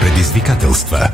предизвикателства.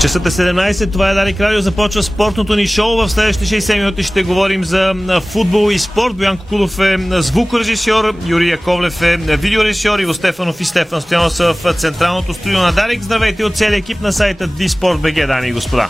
Часът е 17, това е Дарик Радио, започва спортното ни шоу. В следващите 60 минути ще говорим за футбол и спорт. Боян Кукулов е звукорежисьор, Юрий Яковлев е видеорежисьор, Иво Стефанов и Стефан Стоянов са в централното студио на Дарик. Здравейте от целия екип на сайта DSport.bg, дами и господа.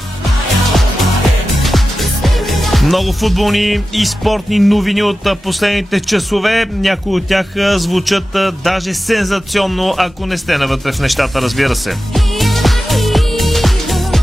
Много футболни и спортни новини от последните часове. Някои от тях звучат даже сензационно, ако не сте навътре в нещата, разбира се.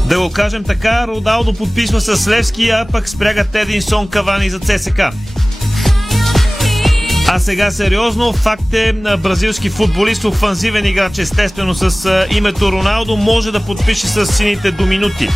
Да го кажем така, Родалдо подписва с Левски, а пък спрягат Единсон Кавани за ЦСК. А сега сериозно, факт е бразилски футболист, офанзивен играч, естествено с името Роналдо, може да подпише с сините до минути.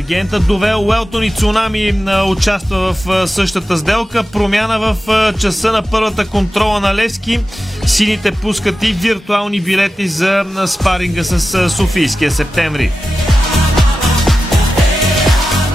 Агентът довел Уелтон и Цунами участва в същата сделка. Промяна в часа на първата контрола на Левски. Сините пускат и виртуални билети за спаринга с Софийския септември.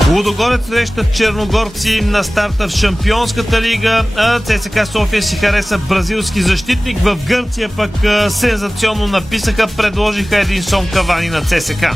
Лудогорец срещат черногорци на старта в Шампионската лига, а ЦСКА София си хареса бразилски защитник. В Гърция пък сензационно написаха, предложиха един сон кавани на ЦСКА.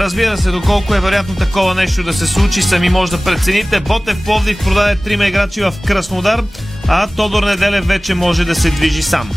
Разбира се, доколко е вероятно такова нещо да се случи, сами може да прецените. Ботев Пловдив продаде трима играчи в Краснодар, а Тодор Неделев вече може да се движи сам.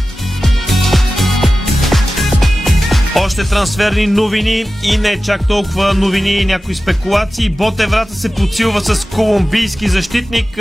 Още трансферни новини и не чак толкова новини и някои спекулации. Ботеврата се подсилва с колумбийски защитник.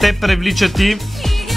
Те привличат и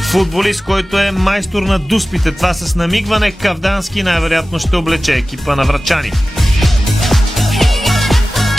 футболист, който е майстор на дуспите. Това с намигване Кавдански най-вероятно ще облече екипа на врачани.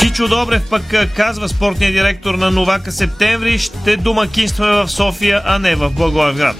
Кичо Добрев пък казва спортния директор на Новака Септември, ще домакинстваме в София, а не в Благоевград.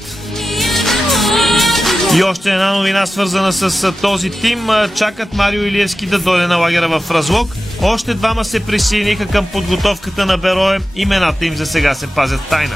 И още една новина свързана с този тим. Чакат Марио Илиевски да дойде на лагера в Разлог. Още двама се присъединиха към подготовката на Берое. Имената им за сега се пазят тайна.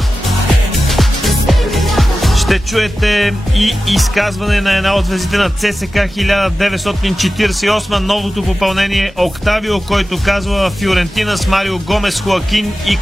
Ще чуете и изказване на една от звездите на ЦСК 1948, новото попълнение Октавио, който казва Фиорентина с Марио Гомес, Хуакин и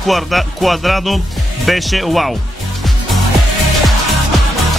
Квадрадо беше вау.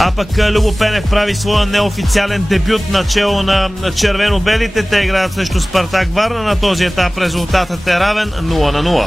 А пък Любо Пенев прави своя неофициален дебют на чело на червено-белите. Те играят срещу Спартак Варна. На този етап резултатът е равен 0 на 0.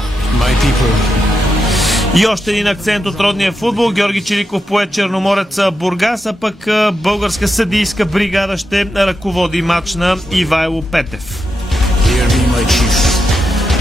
И още един акцент от родния футбол. Георги Чириков поет Черноморец Бургас, а пък българска съдийска бригада ще ръководи матч на Ивайло Петев.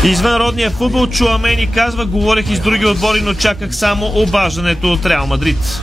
Извън родния футбол Чуамени казва, говорех и с други отбори, но чаках само обаждането от Реал Мадрид.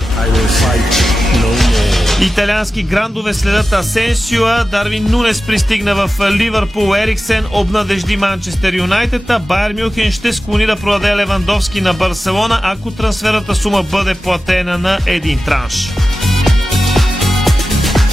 Италиански грандове следят Асенсио, Дарвин Нунес пристигна в Ливърпул, Ериксен обнадежди Манчестър Юнайтед, Байер Мюхен ще склони да продаде Левандовски на Барселона, ако трансферната сума бъде платена на един транш.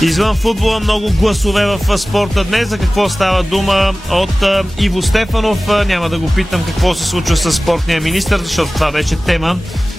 Извън футбола много гласове в спорта днес. За какво става дума от Иво Стефанов? Няма да го питам какво се случва с спортния министр, защото това вече тема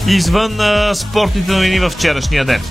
извън спортните новини във вчерашния ден.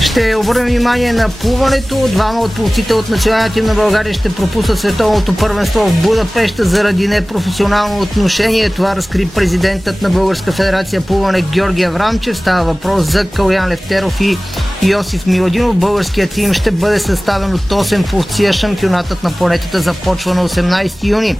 Ще обърнем внимание на плуването. Двама от пловците от националния тим на България ще пропуснат световното първенство в Будапеща заради непрофесионално отношение. Това разкри президентът на Българска федерация плуване Георгия Аврамчев. Става въпрос за Калян Левтеров и Йосиф Миладинов. Българският тим ще бъде съставен от 8 пловци, шампионатът на планетата започва на 18 юни.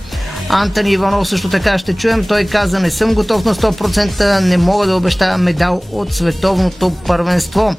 Антони Иванов също така ще чуем. Той каза, не съм готов на 100%, не мога да обещая медал от световното първенство.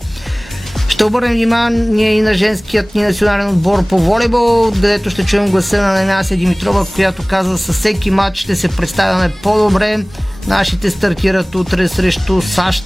Ще обърнем внимание и на женският ни национален отбор по волейбол, където ще чуем гласа на Ненася Димитрова, която казва със всеки матч ще се представяме по-добре. Нашите стартират утре срещу САЩ.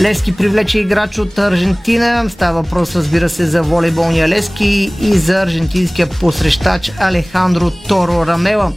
Лески привлече играч от Аржентина. Става въпрос, разбира се, за волейболния Лески и за аржентинския посрещач Алехандро Торо Рамела.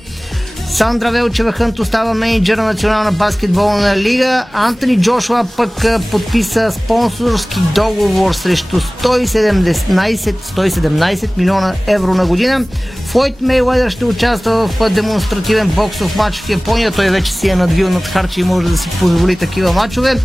Сандра Велчева Хънт остава менеджер на Национална баскетболна лига. Антони Джошуа пък подписа спонсорски договор срещу 117, 117 милиона евро на година. Флойд Мейлайдер ще участва в демонстративен боксов матч в Япония. Той вече си е надвил над харча и може да си позволи такива матчове.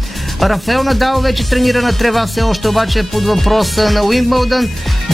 Рафаел Надал вече тренира на трева, все още обаче е под въпроса на Уимбълдън.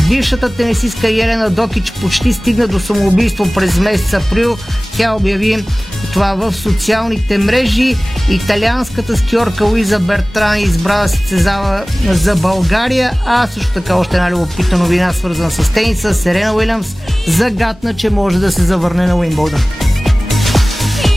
Бившата тенисистка Елена Докич почти стигна до самоубийство през месец април. Тя обяви това в социалните мрежи. Италианската скиорка Луиза Бертрани избра да се състезава за България, а също така още една любопитна новина, свързана с тениса. Серена Уилямс загадна, че може да се завърне на Уимбълдън.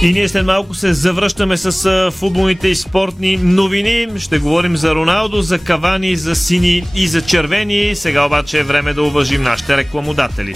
И ние след малко се завръщаме с футболните и спортни новини. Ще говорим за Роналдо, за Кавани, за сини и за червени. Сега обаче е време да уважим нашите рекламодатели.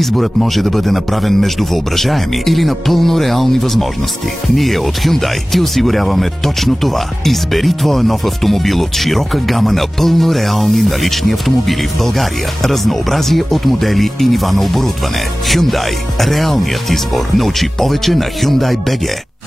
Изборът може да бъде направен между въображаеми или напълно реални възможности. Ние от Hyundai ти осигуряваме точно това. Избери твоя нов автомобил от широка гама на пълно реални налични автомобили в България. Разнообразие от модели и нива на оборудване. Hyundai. Реалният избор. Научи повече на Hyundai BG.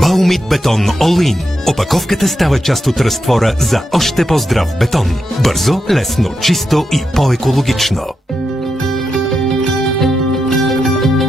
Баумит бетон In. Опаковката става част от разтвора за още по-здрав бетон. Бързо, лесно, чисто и по-екологично.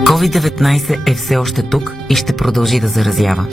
COVID-19 е все още тук и ще продължи да заразява.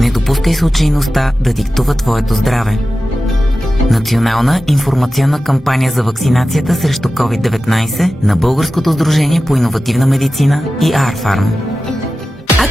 Не допускай случайността да диктува твоето здраве. Национална информационна кампания за вакцинацията срещу COVID-19 на Българското сдружение по иновативна медицина и Арфарм.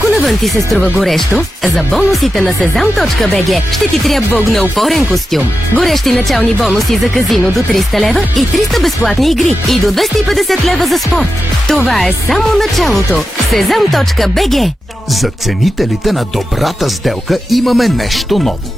Ако навън ти се струва горещо, за бонусите на sezam.bg ще ти трябва огнеупорен костюм. Горещи начални бонуси за казино до 300 лева и 300 безплатни игри и до 250 лева за спорт. Това е само началото. sezam.bg За ценителите на добрата сделка имаме нещо ново.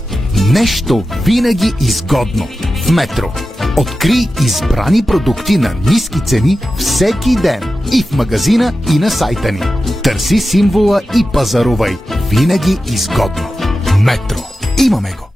Нещо винаги изгодно. В Метро. Откри избрани продукти на ниски цени всеки ден. И в магазина, и на сайта ни. Търси символа и пазарувай. Винаги изгодно. Метро. Имаме го.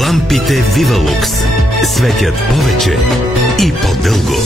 Лампите Вивалукс светят повече и по-дълго.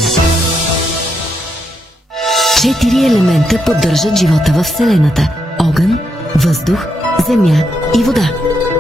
Четири елемента поддържат живота в Вселената. Огън, въздух, земя и вода.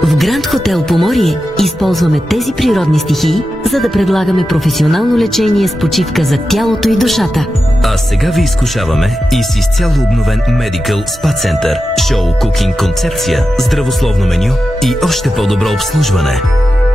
В Гранд Хотел Поморие използваме тези природни стихии, за да предлагаме професионално лечение с почивка за тялото и душата. А сега ви изкушаваме и с изцяло обновен Medical Spa Center, шоу кукинг концепция, здравословно меню и още по-добро обслужване.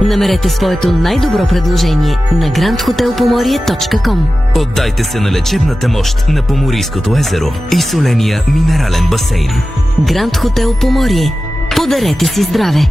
Намерете своето най-добро предложение на grandhotelpomorie.com Отдайте се на лечебната мощ на Поморийското езеро и соления минерален басейн. Гранд Хотел Поморие. Подарете си здраве!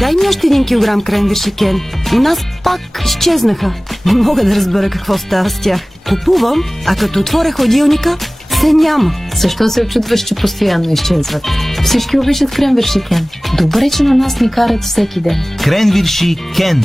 Дай ми още един килограм кренвирши, Кен. У нас пак изчезнаха. Не мога да разбера какво става с тях. Купувам, а като отворя ходилника, се няма. Защо се очудваш, че постоянно изчезват? Всички обичат кренвирши, Кен. Добре, че на нас ни карат всеки ден. Кренвирши Кен.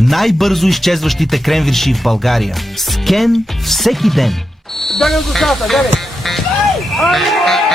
Най-бързо изчезващите кренвирши в България. С Кен всеки ден.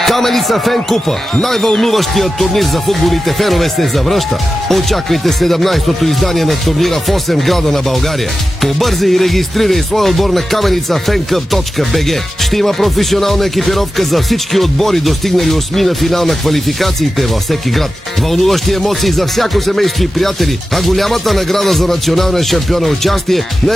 Каменица Фен Купа. Най-вълнуващият турнир за футболните фенове се завръща. Очаквайте 17-то издание на турнира в 8 града на България. Побързай и регистрирай свой отбор на каменицафенкъп.бг. Ще има професионална екипировка за всички отбори, достигнали осми на финал на квалификациите във всеки град. Вълнуващи емоции за всяко семейство и приятели, а голямата награда за националния шампион е участие на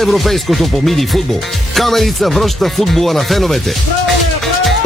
европейското по мини футбол. Каменица връща футбола на феновете.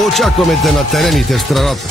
Очакваме те на терените в страната.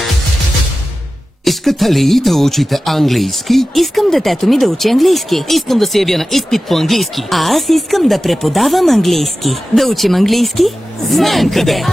Искате ли да учите английски? Искам детето ми да учи английски. Искам да се явя на изпит по английски. А аз искам да преподавам английски. Да учим английски? Знаем къде!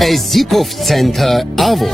Езиков център АВО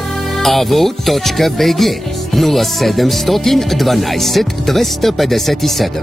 avo.bg 0712 257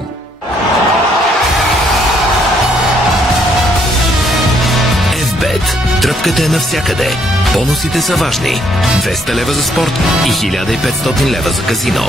FBET. Тръпката е навсякъде. Бонусите са важни. 200 лева за спорт и 1500 лева за казино.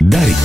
Дарик.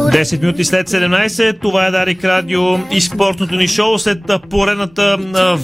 10 минути след 17, това е Дарик Радио и спортното ни шоу след поредната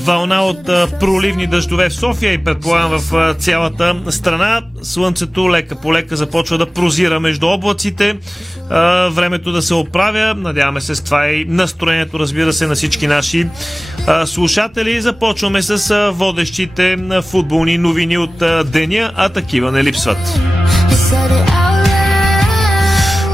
вълна от проливни дъждове в София и предполагам в цялата страна. Слънцето лека по лека започва да прозира между облаците. Времето да се оправя. Надяваме се с това и настроението, разбира се, на всички наши слушатели. Започваме с водещите футболни новини от деня, а такива не липсват.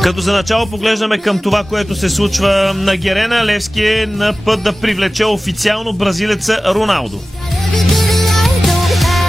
Като за начало поглеждаме към това, което се случва на Герена, Левски е на път да привлече официално бразилеца Роналдо.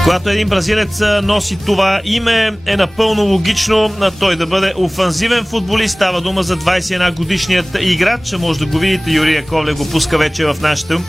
Когато един бразилец носи това име, е напълно логично той да бъде офанзивен футболист. Става дума за 21 годишният играч. Може да го видите, Юрия Ковле го пуска вече в нашето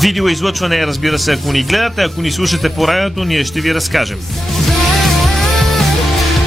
видеоизлъчване. Разбира се, ако ни гледате, ако ни слушате по радиото, ние ще ви разкажем.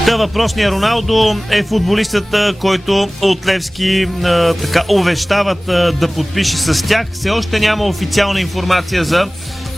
Та въпросния Роналдо е футболистът, който от Левски а, така увещават а, да подпише с тях. Все още няма официална информация за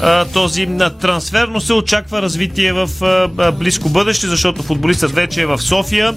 а, този а, трансфер, но се очаква развитие в а, близко бъдеще, защото футболистът вече е в София.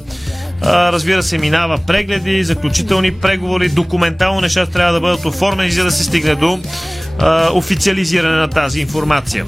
А, разбира се, минава прегледи, заключителни преговори, документално нещата трябва да бъдат оформени, за да се стигне до а, официализиране на тази информация.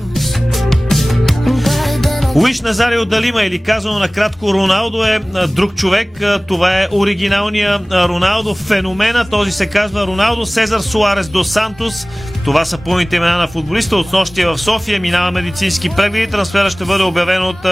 Луиш Назарио Далима или казано накратко Роналдо е друг човек. Това е оригиналния Роналдо, феномена. Този се казва Роналдо Сезар Суарес до Сантос. Това са пълните имена на футболиста. От нощия в София минава медицински прегледи. Трансфера ще бъде обявен от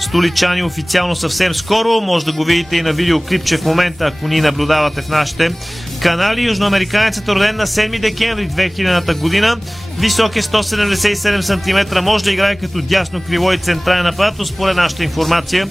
столичани официално съвсем скоро. Може да го видите и на видеоклипче в момента, ако ни наблюдавате в нашите канали. Южноамериканецът е роден на 7 декември 2000 година. Висок е 177 см. Може да играе като дясно криво и централен нападател. Според нашата информация,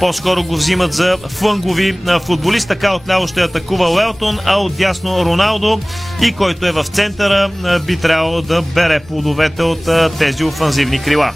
по-скоро го взимат за флангови футболист. Така отляво ще атакува Уелтон, а от дясно Роналдо и който е в центъра би трябвало да бере плодовете от тези офанзивни крила.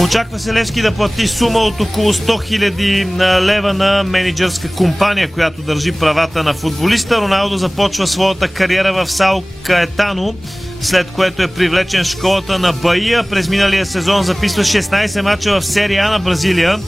Очаква се Левски да плати сума от около 100 000 лева на менеджерска компания, която държи правата на футболиста. Роналдо започва своята кариера в Сао Каетано, след което е привлечен в школата на Баия. През миналия сезон записва 16 мача в серия А на Бразилия,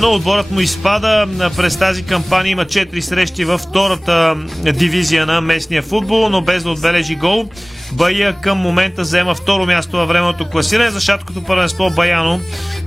но отборът му изпада. През тази кампания има 4 срещи във втората дивизия на местния футбол, но без да отбележи гол. Баия към момента взема второ място във времето класиране. За шаткото първенство Баяно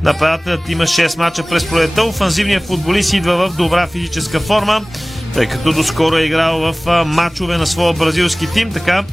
нападателят има 6 мача през пролета. Офанзивният футболист идва в добра физическа форма, тъй като доскоро е играл в мачове на своя бразилски тим. Така,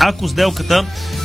ако сделката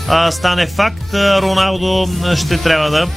а, стане факт, Роналдо ще трябва да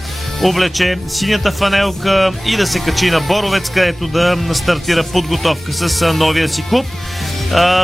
облече синята фанелка и да се качи на Боровец, където да стартира подготовка с новия си клуб.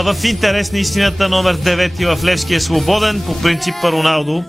В интерес на истината номер 9 в Левски е свободен. По принцип Роналдо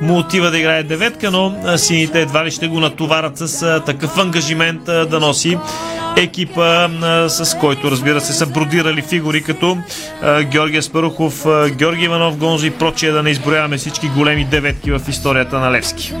му отива да играе деветка, но сините едва ли ще го натоварят с такъв ангажимент да носи екипа, с който разбира се са бродирали фигури като Георгия Спарухов, Георги Иванов, Гонзо и прочие да не изброяваме всички големи деветки в историята на Левски.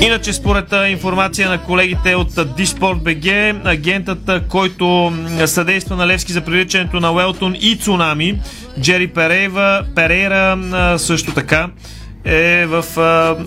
Иначе според информация на колегите от Диспорт БГ, агентът, който съдейства на Левски за привличането на Уелтон и Цунами, Джери Перейва, Перейра също така е в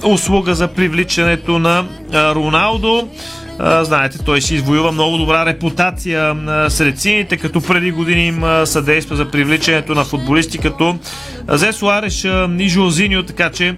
услуга за привличането на Роналдо. Знаете, той си извоюва много добра репутация сред сините, като преди години им съдейства за привличането на футболисти като Зе Суареш и Жозиньо, така че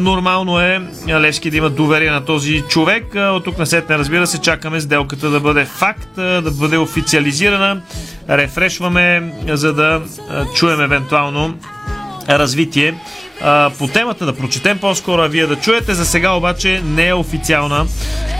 нормално е Левски да има доверие на този човек. От тук на сетне, разбира се, чакаме сделката да бъде факт, да бъде официализирана. Рефрешваме, за да чуем евентуално развитие по темата, да прочетем по-скоро, а вие да чуете. За сега обаче не е официална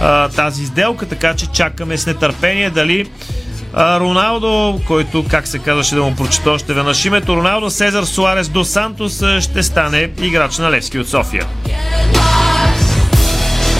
а, тази сделка, така че чакаме с нетърпение дали а, Роналдо, който, как се казваше да му прочета още веднъж името, Роналдо Сезар Суарес до Сантос ще стане играч на Левски от София.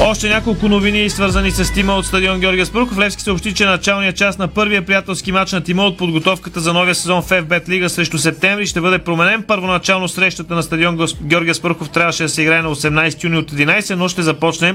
Още няколко новини, свързани с тима от стадион Георгия Спарухов. Левски съобщи, че началният част на първия приятелски матч на тима от подготовката за новия сезон в FBET Лига срещу септември ще бъде променен. Първоначално срещата на стадион Георгия Спарухов трябваше да се играе на 18 юни от 11, но ще започне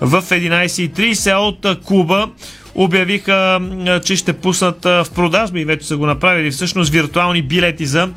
в 11.30 от клуба обявиха, че ще пуснат в продажба и вече са го направили всъщност виртуални билети за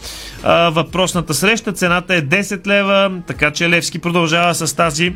въпросната среща. Цената е 10 лева, така че Левски продължава с тази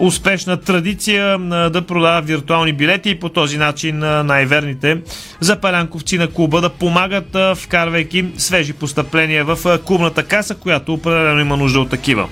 успешна традиция да продава виртуални билети и по този начин най-верните запалянковци на клуба да помагат, вкарвайки свежи постъпления в клубната каса, която определено има нужда от такива.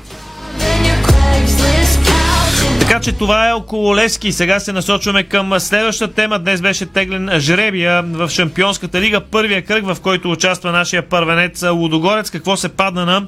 Така че това е около Левски. Сега се насочваме към следващата тема. Днес беше теглен жребия в Шампионската лига. Първия кръг, в който участва нашия първенец Лудогорец. Какво се падна на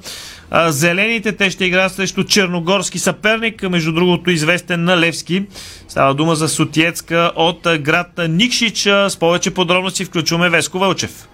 зелените? Те ще играят срещу черногорски съперник, между другото известен на Левски. Става дума за Сотиецка от град Никшич. С повече подробности включваме Веско Вълчев.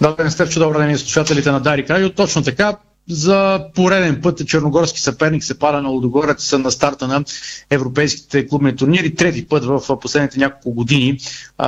Добър ден, Стефчо, добър ден и слушателите на Дарик Радио. Точно така, за пореден път черногорски съперник се пада на Лудогорец на старта на европейските клубни турнири. Трети път в последните няколко години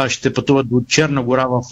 ще пътуват до Черна гора в,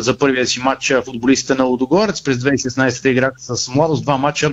за първия си матч футболистите на Лудогорец. През 2016 играха с младост два матча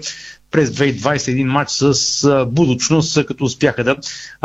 през 2021 матч с будучност, като успяха да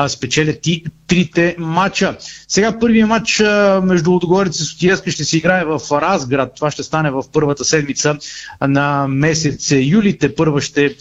спечелят и трите матча. Сега първият матч между Лудогорец и Сотиеска ще се играе в Разград. Това ще стане в първата седмица на месец юли. Те първа ще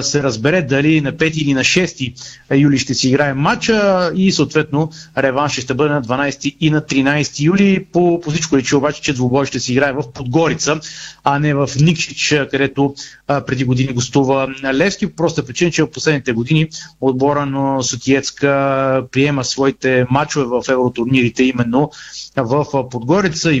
се разбере дали на 5 или на 6 юли ще си играе матча и съответно реванш ще бъде на 12 и на 13 юли. По, по всичко личи обаче, че двубой ще си играе в Подгорица, а не в Никшич, където преди години гостува Левски. По проста причина, че в последните години отбора на Сотиецка приема своите матчове в евротурнирите именно в Подгорица и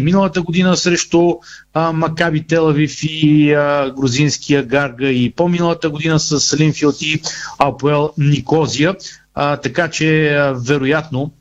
миналата година срещу Макаби Телавив и а, грузинския Гарга и по-миналата година с Линфилд и Апуел Никозия. А, така че а, вероятно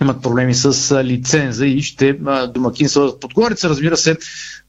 имат проблеми с лиценза и ще домакинства в Подгорица. Разбира се,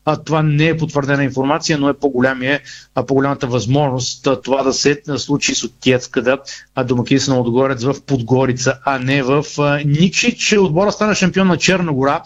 а, това не е потвърдена информация, но е по-голямия, а, по-голямата възможност а, това да се случи с Отиецка да домакинства на Отгорец в Подгорица, а не в а, Никшич. Отбора стана шампион на Черна гора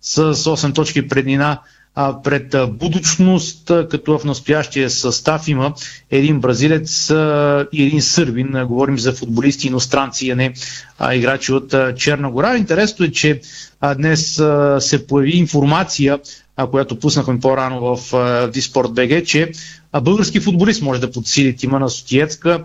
с 8 точки преднина а, пред а, будучност, а, като в настоящия състав има един бразилец а, и един сърбин. А, говорим за футболисти иностранци, а не а, играчи от а, Черна гора. Интересно е, че а, днес а, се появи информация, а, която пуснахме по-рано в Диспорт БГ, че български футболист може да подсили тима на Сотиецка.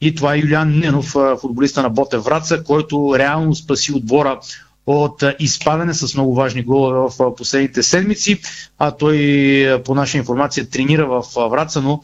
И това е Юлиан Ненов, футболиста на Боте Враца, който реално спаси отбора от изпадане с много важни голове в последните седмици. А той, по наша информация, тренира в Враца, но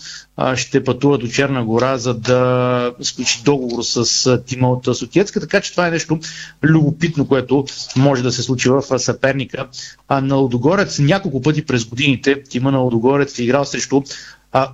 ще пътува до Черна гора, за да сключи договор с тима от Сотиецка. Така че това е нещо любопитно, което може да се случи в съперника на Лодогорец. Няколко пъти през годините тима на Лодогорец е играл срещу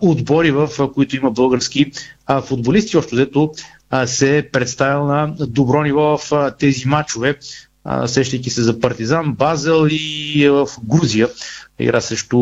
отбори, в които има български футболисти. Още взето се е представил на добро ниво в тези матчове сещайки се за Партизан, Базел и в Грузия. Игра срещу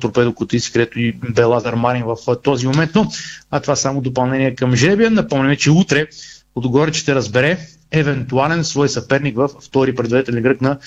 Торпедо Котис, където и бе Лазар Марин в този момент. Но а това само допълнение към жребия. Напомняме, че утре отгоре ще разбере евентуален свой съперник в втори предварителен кръг на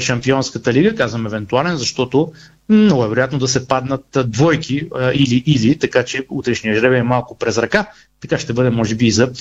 Шампионската лига. Казвам евентуален, защото много е вероятно да се паднат двойки или или, така че утрешния жребий е малко през ръка. Така ще бъде, може би, и за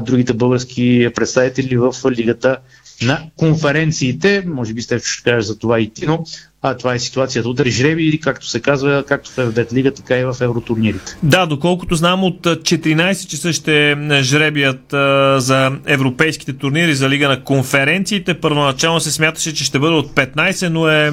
другите български представители в лигата на конференциите. Може би сте ще кажеш за това и ти, но а, това е ситуацията. Удари жреби, както се казва, както в ФБТ лига, така и в евротурнирите. Да, доколкото знам, от 14 часа ще жребият а, за европейските турнири за лига на конференциите. Първоначално се смяташе, че ще бъде от 15, но е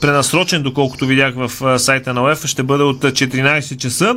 пренасрочен, доколкото видях в сайта на УЕФ, ще бъде от 14 часа.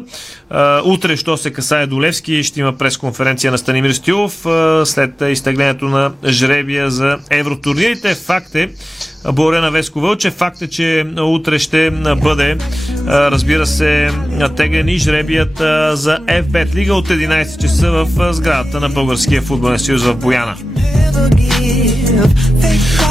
А, утре, що се касае до Левски, ще има пресконференция на Станимир Стилов а, след изтеглянето на жребия за евротурнирите. Факт е, Борена Веско Вълче. Факт е, че утре ще бъде, разбира се, теглен и жребият за FBET Лига от 11 часа в сградата на Българския футболен съюз в Бояна.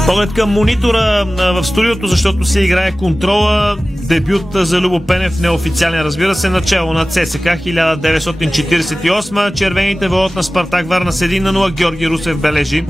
Поглед към монитора в студиото, защото се играе контрола. Дебют за Любо Пенев, неофициален, разбира се, начало на ЦСК 1948. Червените водят на Спартак Варна с 1 на 0. Георги Русев бележи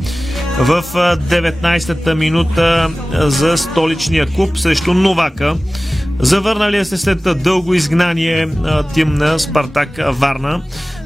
в 19-та минута за столичния клуб срещу Новака. Завърналия се след дълго изгнание тим на Спартак Варна.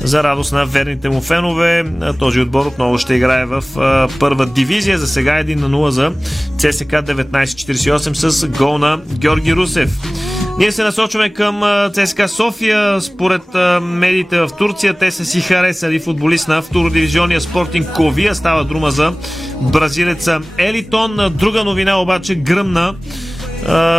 За радост на верните му фенове, този отбор отново ще играе в първа дивизия. За сега 1 на 0 за ЦСК 1948 с гол на Георги Русев. Ние се насочваме към ЦСКА София. Според медиите в Турция, те са си харесали футболист на втородивизионния спортинг Ковия. Става дума за бразилеца Елитон. Друга новина обаче гръмна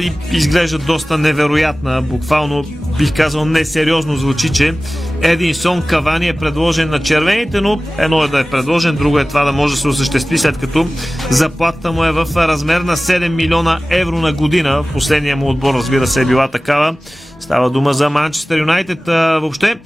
и изглежда доста невероятна. Буквално бих казал несериозно звучи, че Единсон Кавани е предложен на червените, но едно е да е предложен, друго е това да може да се осъществи след като заплатата му е в размер на 7 милиона евро на година. Последния му отбор, разбира се, е била такава. Става дума за Манчестър Юнайтед. Въобще,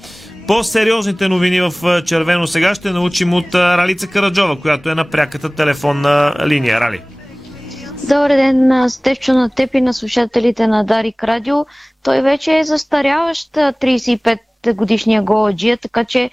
по-сериозните новини в червено сега ще научим от Ралица Караджова, която е на пряката телефонна линия. Рали. Добър ден, Стефчо, на теб и на слушателите на Дарик Радио. Той вече е застаряващ 35 годишния голаджия, така че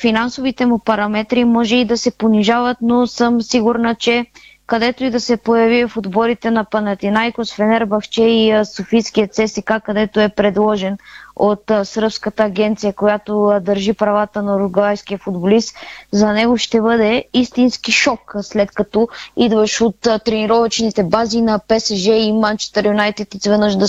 финансовите му параметри може и да се понижават, но съм сигурна, че където и да се появи в отборите на Панатинайкос, Фенербахче и Софийския ЦСК, където е предложен от сръбската агенция, която държи правата на уругвайския футболист, за него ще бъде истински шок, след като идваш от тренировъчните бази на ПСЖ и Манчестър Юнайтед изведнъж да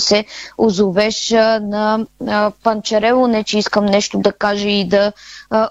се озовеш на Панчарело. Не, че искам нещо да кажа и да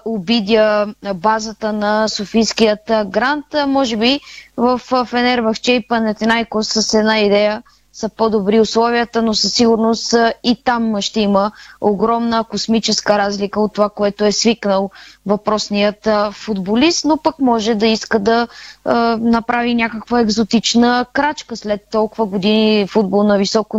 обидя базата на Софийският грант. Може би в Фенербахче и Панатинайкос с една идея – са по-добри условията, но със сигурност и там ще има огромна космическа разлика от това, което е свикнал въпросният футболист, но пък може да иска да е, направи някаква екзотична крачка след толкова години футбол на високо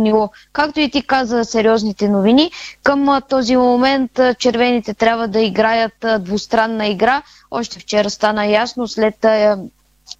ниво. Както и ти каза, сериозните новини, към този момент червените трябва да играят двустранна игра. Още вчера стана ясно след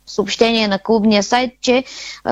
съобщение на клубния сайт, че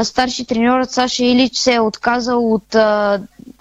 старши треньорът Саша Илич се е отказал от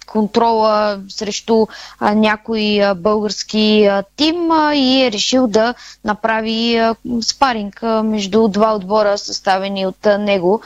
контрола срещу а, някой български тим и е решил да направи спаринг между два отбора, съставени от него.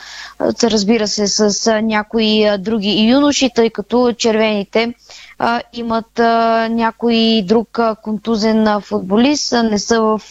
Разбира се, с някои други юноши, тъй като червените имат а, някой друг контузен футболист, не са в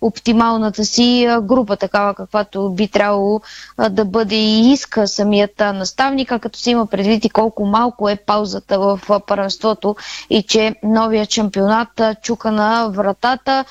оптималната си група, такава каквато би трябвало да бъде и иска самият наставник, а като се има предвид и колко малко е паузата в а, първенството и че новия чемпионат чука на вратата.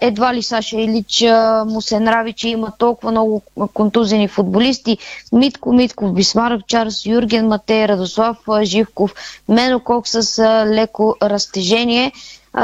Едва ли Саша Илич му се нрави, че има толкова много контузени футболисти. Митко Митков, Бисмарък Чарлз, Юрген Матей, Радослав Живков, Мено Кок с леко разтежение.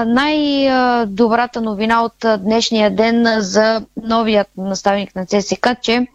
Най-добрата новина от днешния ден за новият наставник на ЦСК, че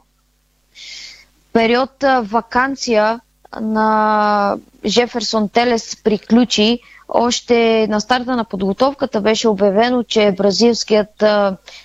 период вакансия на Жеферсон Телес приключи. Още на старта на подготовката беше обявено, че бразилският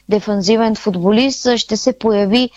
дефанзивен футболист ще се появи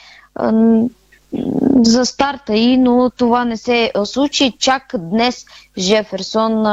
за старта и, но това не се случи. Чак днес Жеферсон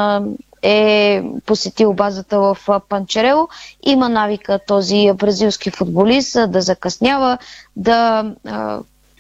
е посетил базата в Панчерело. Има навика този бразилски футболист да закъснява, да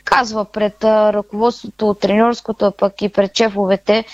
казва пред ръководството, тренерското, пък и пред чефовете,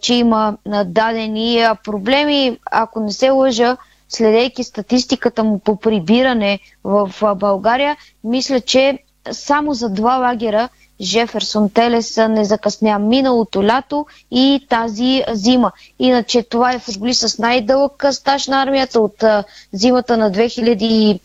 че има дадени проблеми. Ако не се лъжа, следейки статистиката му по прибиране в България, мисля, че само за два лагера Жеферсон Телес не закъсня миналото лято и тази зима. Иначе това е футболист с най-дълъг стаж на армията от зимата на 2017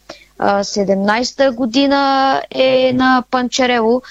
година е на Панчарело.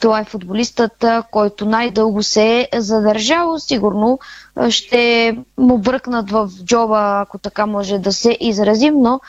Това е футболистът, който най-дълго се е задържал. Сигурно ще му бръкнат в джоба, ако така може да се изразим, но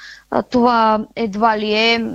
това едва ли е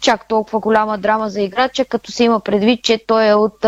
чак толкова голяма драма за играча, като се има предвид, че той е от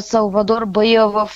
Салвадор Бая в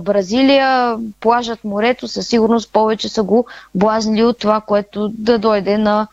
Бразилия. Плажът морето със сигурност повече са го блазни от това, което да дойде на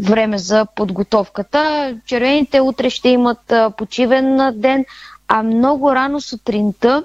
време за подготовката. Червените утре ще имат почивен ден, а много рано сутринта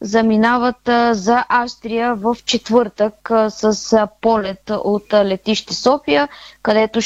заминават за Австрия в четвъртък с полет от летище София, където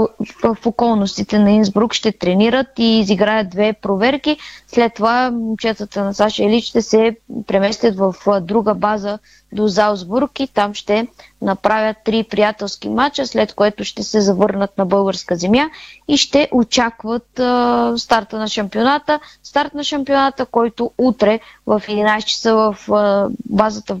в околностите на Инсбрук ще тренират и изиграят две проверки. След това момчетата на Саша Елич ще се преместят в друга база до Залсбург и там ще направят три приятелски матча, след което ще се завърнат на българска земя и ще очакват а, старта на шампионата. Старт на шампионата, който утре в 11 часа в а, базата в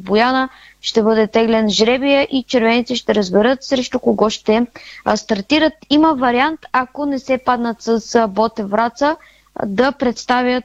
Бояна ще бъде теглен жребия и червените ще разберат срещу кого ще стартират. Има вариант, ако не се паднат с Боте Враца, да представят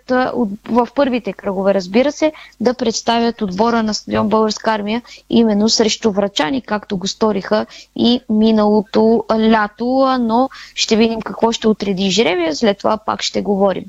в първите кръгове, разбира се, да представят отбора на стадион Българска армия именно срещу врачани, както го сториха и миналото лято, но ще видим какво ще отреди жребия, след това пак ще говорим.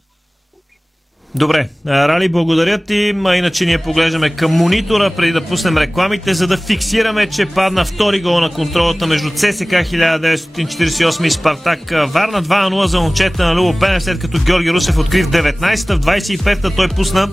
Добре, Рали, благодаря ти. А иначе ние поглеждаме към монитора, преди да пуснем рекламите, за да фиксираме, че падна втори гол на контролата между ЦСК 1948 и Спартак Варна 2-0 за момчета на Любо Бенев, след като Георги Русев откри в 19-та, в 25-та той пусна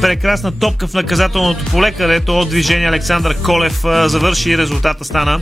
прекрасна топка в наказателното поле, където от движение Александър Колев завърши и резултата стана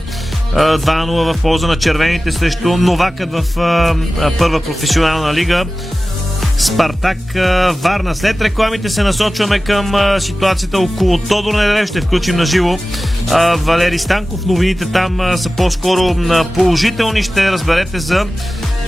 2-0 в полза на червените срещу новакът в първа професионална лига. Спартак Варна. След рекламите се насочваме към ситуацията около Тодор Неделев. Ще включим на живо Валери Станков. Новините там са по-скоро положителни. Ще разберете за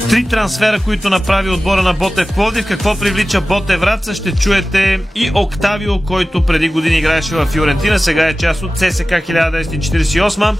три трансфера, които направи отбора на Ботев Плодив. Какво привлича Боте Враца? Ще чуете и Октавио, който преди години играеше в Фиорентина. Сега е част от ЦСК 1948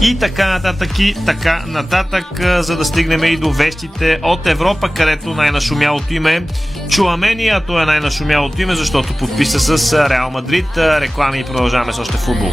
и така нататък и така нататък, за да стигнем и до вестите от Европа, където най-нашумялото име Чуамени, а то е най-нашумялото име, защото подписа с Реал Мадрид. Реклами и продължаваме с още футбол.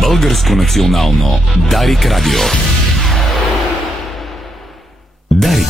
Българско национално Дарик Радио. Дарик.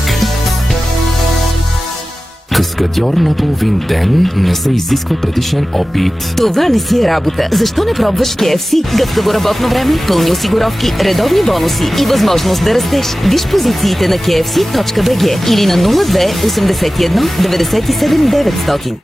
Каскадьор на половин ден не се изисква предишен опит. Това не си е работа. Защо не пробваш KFC? Гъвкаво работно време, пълни осигуровки, редовни бонуси и възможност да растеш. Виж позициите на kfc.bg или на 02 81 97 900.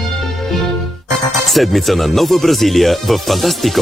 Седмица на Нова Бразилия в Фантастико.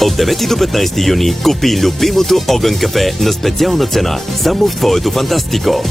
От 9 до 15 юни купи любимото огън кафе на специална цена само в твоето Фантастико.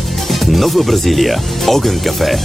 Нова Бразилия. Огън кафе.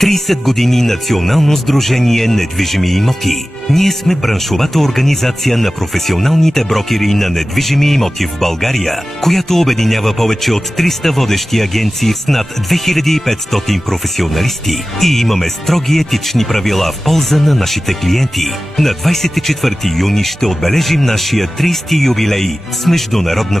30 години Национално сдружение недвижими имоти. Ние сме браншовата организация на професионалните брокери на недвижими имоти в България, която обединява повече от 300 водещи агенции с над 2500 професионалисти. И имаме строги етични правила в полза на нашите клиенти. На 24 юни ще отбележим нашия 30 юбилей с международна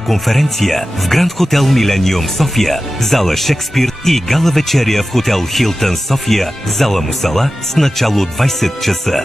конференция в Гранд Хотел Милениум София, зала Шекспир и гала вечеря в хотел Хилтън София, зала Мусала с начало 20 часа.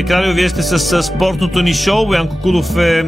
Дарик Радио. Вие сте с, спортното ни шоу. Янко Кудов е, е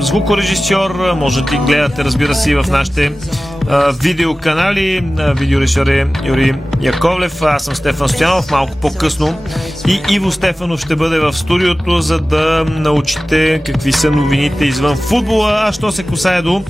звукорежисьор. Можете да гледате, разбира се, и в нашите видеоканали. Видеорежисьор е Юрий Яковлев. Аз съм Стефан Стоянов. Малко по-късно и Иво Стефанов ще бъде в студиото, за да научите какви са новините извън футбола. А що се касае до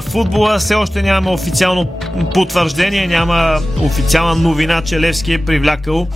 футбола, все още няма официално потвърждение, няма официална новина, че Левски е привлякал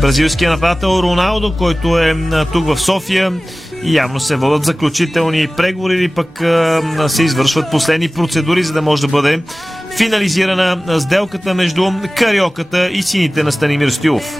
бразилския нападател Роналдо, който е тук в София явно се водят заключителни преговори или пък а, се извършват последни процедури, за да може да бъде финализирана сделката между Кариоката и сините на Станимир Стилов.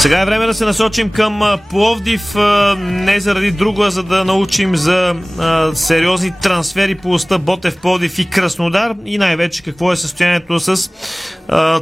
Сега е време да се насочим към Пловдив, не заради друго, а за да научим за сериозни трансфери по оста Ботев, Пловдив и Краснодар и най-вече какво е състоянието с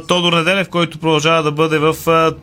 Тодор Неделев, който продължава да бъде в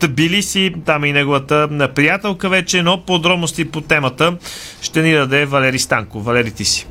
Тбилиси. Там и неговата приятелка вече, но подробности по темата ще ни даде Валери Станко. Валери ти си.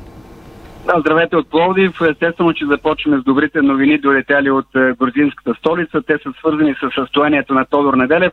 Да, здравейте от Пловдив. Естествено, че започваме с добрите новини, долетяли от грузинската столица. Те са свързани с състоянието на Тодор Неделев.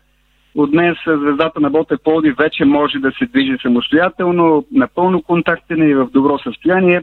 От днес звездата на Боте Полди вече може да се движи самостоятелно, напълно контактен и в добро състояние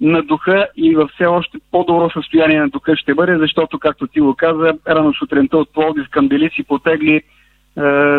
на духа и в все още по-добро състояние на духа ще бъде, защото, както ти го каза, рано сутринта от Пловдив към си потегли е,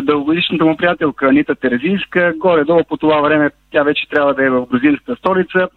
дългогодишната му приятелка Анита Терезийска. Горе-долу по това време тя вече трябва да е в грузинската столица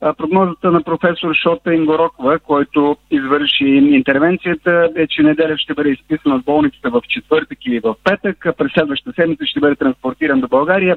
прогнозата на професор Шота Ингороква, който извърши интервенцията, е, че неделя ще бъде изписан от болницата в четвъртък или в петък, през следващата седмица ще бъде транспортиран до България.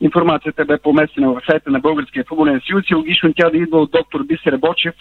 Информацията бе поместена в сайта на Българския футболен съюз и логично тя да идва от доктор Бисер Бочев,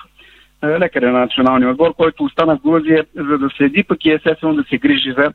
лекар на националния отбор, който остана в Грузия, за да следи пък и естествено да се грижи за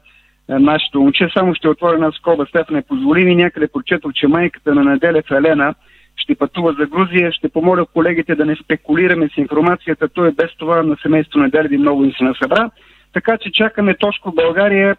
нашето момче. Само ще отворя една скоба, Стефане, позволи ми някъде прочетох, че майката на неделя в Елена ще пътува за Грузия. Ще помоля колегите да не спекулираме с информацията. Той е без това на семейство Неделди много им се насъбра. Така че чакаме точка в България.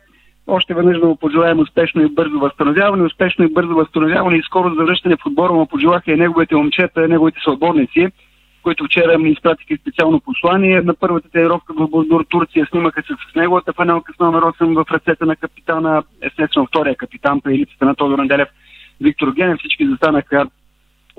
Още веднъж да му пожелаем успешно и бързо възстановяване, успешно и бързо възстановяване и скоро завръщане в отбора му пожелаха и неговите момчета, неговите съотборници, които вчера ми изпратиха специално послание. На първата тренировка в Бордур, Турция, снимаха се с неговата фанелка с номер 8 в ръцете на капитана, естествено втория капитан при липсата на Тодор Анделев, Виктор Генев. Всички застанаха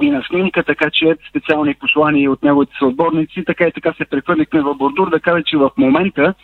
и на снимка, така че специални послания от неговите съотборници. Така и така се прехвърлихме в Бордур да кажа, че в момента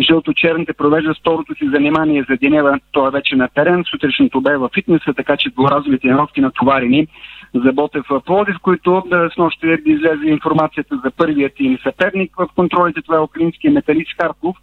жълто-черните провежда второто си занимание за денева. Той е вече на терен. Сутрешното бе в фитнеса, така че дворазови тренировки натоварени за Ботев в Плодив, които да, с нощи излезе информацията за първият им съперник в контролите. Това е украинския металист Харков.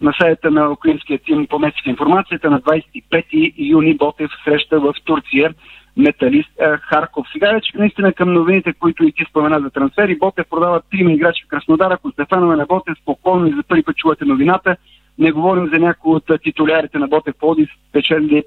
На сайта на украинския тим поместих информацията на 25 юни Ботев среща в Турция металист е, Харков. Сега вече наистина към новините, които и ти спомена за трансфери. Ботев продава трима играчи в Краснодар. Ако Стефанове на Ботев спокойно и за първи път чувате новината, не говорим за някои от титулярите на Ботев Поди, спечели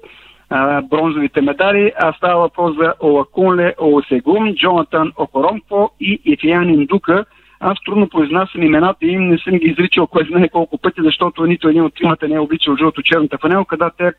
бронзовите медали, а става въпрос за Олакунле Олсегум, Джонатан Окоромпо и Етиян Индука. Аз трудно произнасям имената им, не съм ги изричал кой знае колко пъти, защото нито един от тримата не е обичал жълто-черната фанелка. Да, те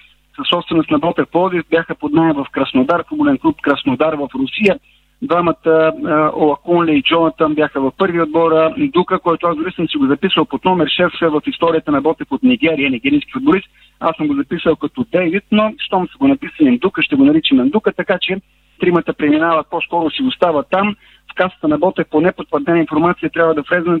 собственост на Ботев Пловдив бяха под найем в Краснодар, футболен клуб Краснодар в Русия. Двамата Олакунле и Джонатан бяха в първи отбор. Дука, който аз дори съм си го записал под номер 6 в историята на Ботев от Нигерия, нигерийски футболист. Аз съм го записал като Дейвид, но щом са го написали Дука, ще го наричаме Дука, така че тримата преминават, по-скоро си остават там. В касата на Ботев по непотвърдена информация трябва да влезе,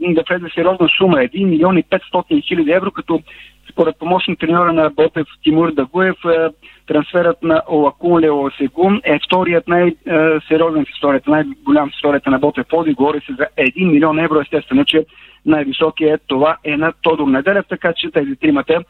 да влезе сериозна сума 1 милион и 500 хиляди евро, като според помощник треньора на Ботев Тимур Дагуев, е, трансферът на Олакун Лео Сегун е вторият най-сериозен в историята, най-голям в историята на Ботев Поди. Говори се за 1 милион евро. Естествено, че най-високият това е на Тодор Неделев, така че тези тримата е,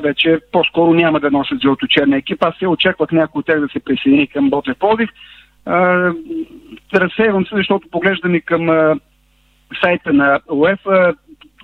вече по-скоро няма да носят жълто-черна екип. Аз се очаквах някой от тях да се присъедини към Ботев Подив. Е, разсейвам се, защото поглеждаме към сайта на УЕФА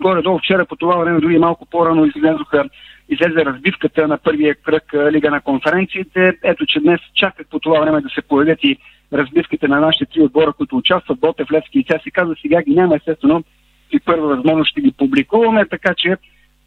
горе-долу вчера по това време, дори малко по-рано излезоха, излезе разбивката на първия кръг Лига на конференциите. Ето, че днес чакат по това време да се появят и разбивките на нашите три отбора, които участват, Ботев, Левски и ЦСКА. За сега ги няма, естествено, и първа възможност ще ги публикуваме, така че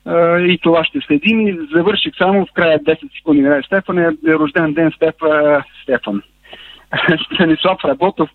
а, и това ще следим. И завърших само в края 10 секунди. Не, Стефан е рожден ден Стеф, Стефан. Станислав Работов,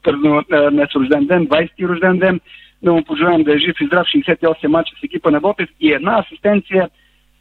днес рожден ден, 20-ти рожден ден. Да му пожелаем да е жив и здрав 68 мача с екипа на Ботев и една асистенция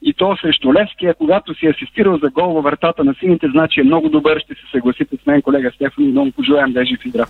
и то срещу Левския, когато си асистирал за гол във вратата на сините, значи е много добър, ще се съгласите с мен, колега Стефан, и много пожелаем да е жив и здрав.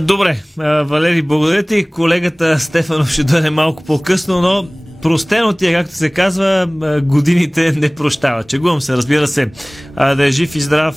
Добре, Валери, благодаря ти. Колегата Стефанов ще дойде малко по-късно, но простено ти е, както се казва, годините не прощава. Чегувам се, разбира се. Да е жив и здрав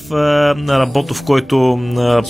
на работов, който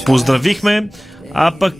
поздравихме. А пък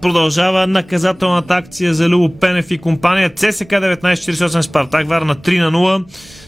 продължава наказателната акция за Любо Пенев и компания ЦСК 1948 Спартак Варна 3 на 0.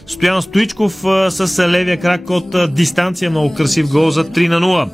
Стоян Стоичков с левия крак от дистанция. Много красив гол за 3 на 0.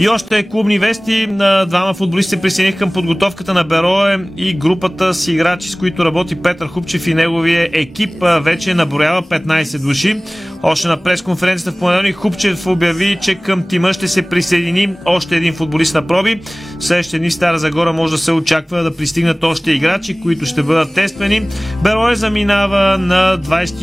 И още клубни вести. Двама футболисти се присъединих към подготовката на Берое и групата с играчи, с които работи Петър Хупчев и неговия екип вече наброява 15 души. Още на пресконференцията в понеделник Хупчев обяви, че към тима ще се присъедини още един футболист на проби. Следващите дни Стара Загора може да се очаква да пристигнат още играчи, които ще бъдат тествани. Берое заминава на 20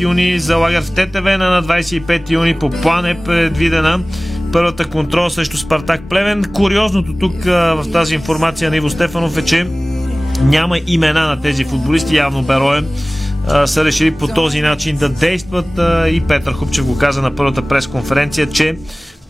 юни за лагер в ТТВ, на 25 юни по план е предвидена първата контрол срещу Спартак Плевен. Куриозното тук в тази информация на Иво Стефанов е, че няма имена на тези футболисти, явно Бероен са решили по този начин да действат и Петър Хупчев го каза на първата пресконференция, че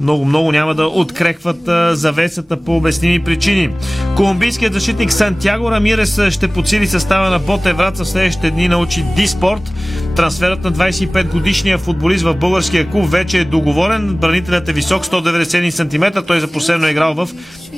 много-много няма да открехват завесата по обясними причини. Колумбийският защитник Сантьяго Рамирес ще подсили състава на Боте Враца в следващите дни научи Диспорт. Трансферът на 25 годишния футболист в българския клуб вече е договорен. Бранителят е висок 190 см. Той за последно е играл в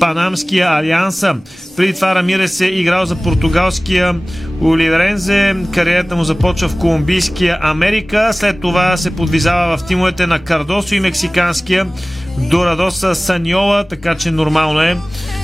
Панамския Алианса. Преди това Рамирес е играл за португалския Оливерензе. Кариерата му започва в колумбийския Америка. След това се подвизава в тимовете на Кардосо и мексиканския Дорадоса Саньола, така че нормално е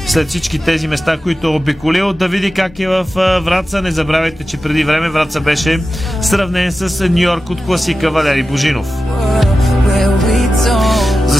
след всички тези места, които е обиколил, да види как е в Враца. Не забравяйте, че преди време Враца беше сравнен с Нью Йорк от класика Валери Божинов.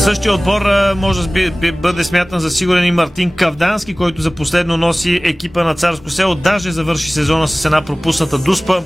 Същия отбор може да бъде смятан за сигурен и Мартин Кавдански, който за последно носи екипа на Царско село. Даже завърши сезона с една пропусната дуспа,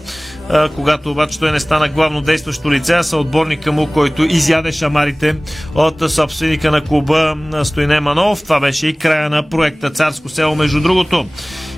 когато обаче той не стана главно действащо лице, а са отборника му, който изяде шамарите от собственика на клуба Стойне Манов. Това беше и края на проекта Царско село, между другото.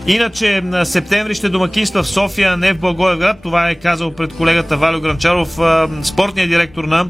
Иначе на септември ще домакинства в София, не в Благоевград. Това е казал пред колегата Валю Гранчаров, спортният директор на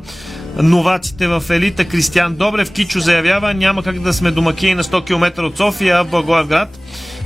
новаците в елита Кристиан Добрев. Кичо заявява, няма как да сме домакини на 100 км от София в Благоевград.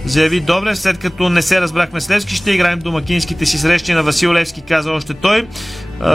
Заяви Добрев, след като не се разбрахме с Левски, ще играем домакинските си срещи на Васил Левски, каза още той.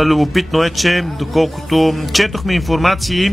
Любопитно е, че доколкото четохме информации,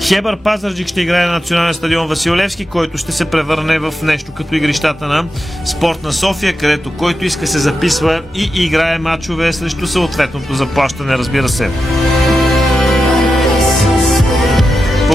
Хебър Пазарджик ще играе на национален стадион Васил Левски, който ще се превърне в нещо като игрищата на Спорт на София, където който иска се записва и играе матчове срещу съответното заплащане, разбира се.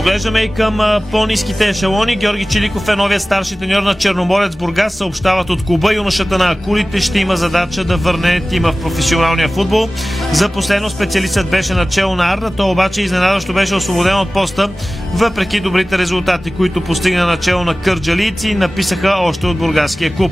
Поглеждаме и към по-низките ешелони. Георги Чиликов е новия старши треньор на Черноморец Бургас. Съобщават от клуба. Юношата на Акулите ще има задача да върне тима в професионалния футбол. За последно специалистът беше начало на Арда, той обаче изненадващо беше освободен от поста, въпреки добрите резултати, които постигна начало на кърджалийци, написаха още от бургаския клуб.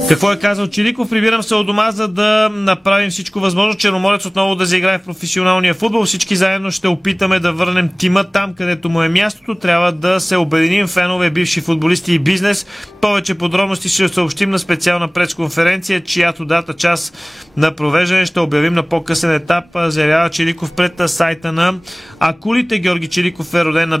Какво е казал Чиликов? Прибирам се от дома, за да направим всичко възможно. Черноморец отново да заиграе в професионалния футбол. Всички заедно ще опитаме да върнем тима там, където му е мястото. Трябва да се обединим фенове, бивши футболисти и бизнес. Повече подробности ще съобщим на специална пресконференция, чиято дата час на провеждане ще обявим на по-късен етап, заявява Чиликов пред сайта на Акулите. Георги Чиликов е роден на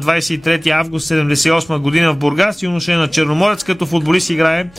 23 август 78 година в Бургас. Юноша е на Черноморец, като футболист играе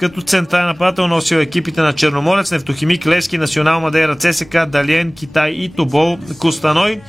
като централен нападател носил екипите на Черноморец, Нефтохимик, Левски, Национал Мадейра, ЦСК, Далиен, Китай и Тобол, Костаной.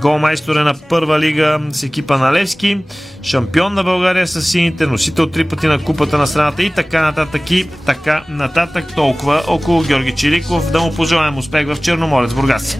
Голмайстор е на първа лига с екипа на Левски, шампион на България с сините, носител три пъти на купата на страната и така нататък и така нататък. Толкова около Георги Чиликов. Да му пожелаем успех в Черноморец Бургас.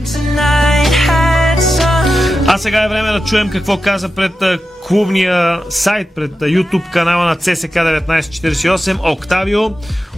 А сега е време да чуем какво каза пред клубния сайт, пред YouTube канала на CSK 1948 Октавио.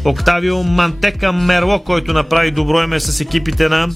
Октавио Мантека Мерло, който направи добро име с екипите на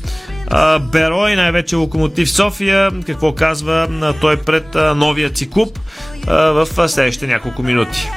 а, Беро и най-вече Локомотив София. Какво казва той пред новия си клуб в следващите няколко минути.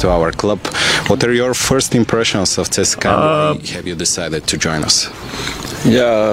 To our club. What are your first impressions of CSKA? have you decided to join us?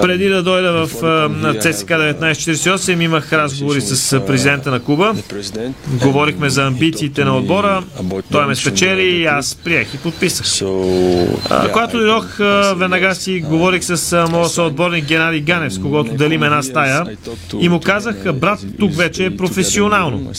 Преди да дойда в ЦСК 1948 имах разговори с президента на клуба. Говорихме за амбициите на отбора. Той ме спечели и аз приех и подписах. А, когато дойдох, веднага си говорих с моят съотборник Геннадий Ганев, с когото делим една стая и му казах, брат, тук вече е професионално.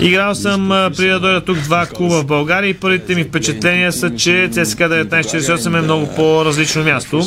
Играл съм преди да дойда тук два клуба в България и първите ми впечатления са, че ЦСК 1948 е много по-различно място.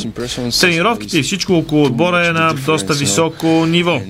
Тренировките и всичко около отбора е на доста високо ниво.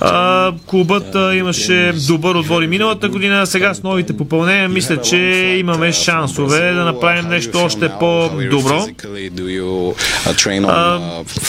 А, клубът имаше добър отбор и миналата година, сега с новите попълнения мисля, че имаме шансове да направим нещо още по-добро. А,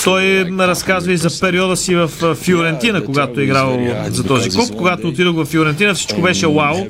той разказва и за периода си в Фиорентина, когато е играл за този клуб. Когато отидох в Фиорентина, всичко беше вау.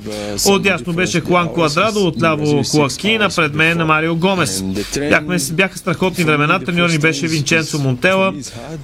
Отдясно беше Хуан Квадрадо, отляво Хуакин, пред мен на Марио Гомес. Бяхме, бяха страхотни времена, треньор ни беше Винченцо Монтела.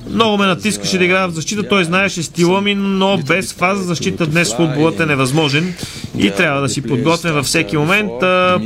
Много ме натискаше да играя в защита, той знаеше стила ми, но без фаза защита днес футболът е невъзможен и трябва да си подготвен във всеки момент.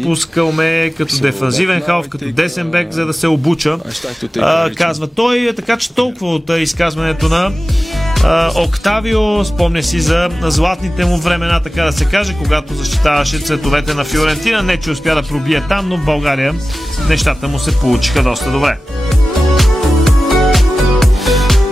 Пускал ме като дефанзивен халф, като десен бек, за да се обуча. казва той, така че толкова от изказването на Октавио, спомня си за златните му времена, така да се каже, когато защитаваше цветовете на Фиорентина. Не, че успя да пробие там, но в България нещата му се получиха доста добре.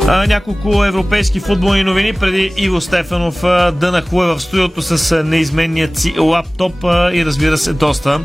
А, няколко европейски футболни новини преди Иво Стефанов а, да нахлуе в студиото с неизменният си лаптоп а, и разбира се доста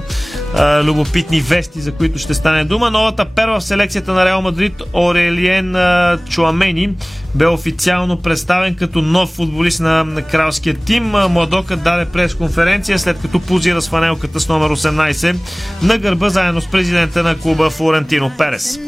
а, любопитни вести, за които ще стане дума. Новата перва в селекцията на Реал Мадрид Орелиен а, Чуамени бе официално представен като нов футболист на, на кралския тим. Младокът даде пресконференция след като позира с фанелката с номер 18 на гърба заедно с президента на клуба Флорентино Перес.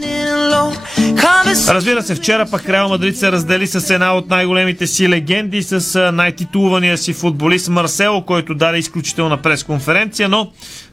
Разбира се, вчера пък Реал Мадрид се раздели с една от най-големите си легенди, с най-титулвания си футболист Марсело, който даде изключителна пресконференция, но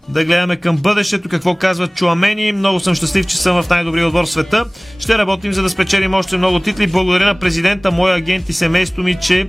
да гледаме към бъдещето, какво казват Чуамени. Много съм щастлив, че съм в най-добрия отбор в света. Ще работим за да спечелим още много титли. Благодаря на президента, моя агент и семейство ми, че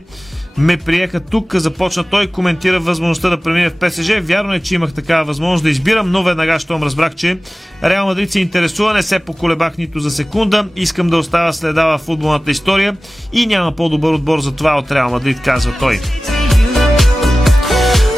ме приеха тук. Започна той, коментира възможността да премине в ПСЖ. Вярно е, че имах такава възможност да избирам, но веднага, щом разбрах, че Реал Мадрид се интересува, не се поколебах нито за секунда. Искам да оставя следа в футболната история и няма по-добър отбор за това от Реал Мадрид, казва той.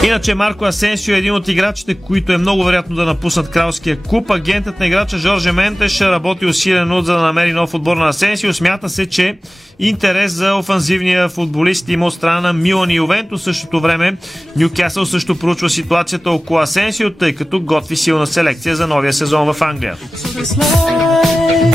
Иначе Марко Асенсио е един от играчите, които е много вероятно да напуснат кралския клуб. Агентът на играча Жорже Ментеш работи усилено за да намери нов отбор на Асенсио. Смята се, че интерес за офанзивния футболист има от страна на Милан и Ювенто. Същото време Нюкасъл също проучва ситуацията около Асенсио, тъй като готви силна селекция за новия сезон в Англия.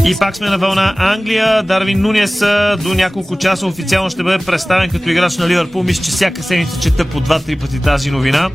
И пак сме на вълна Англия. Дарвин Нунес до няколко часа официално ще бъде представен като играч на Ливърпул. Мисля, че всяка седмица чета по 2-3 пъти тази новина.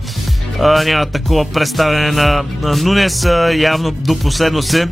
А, няма такова представяне на, на Нунес. А, явно до последно се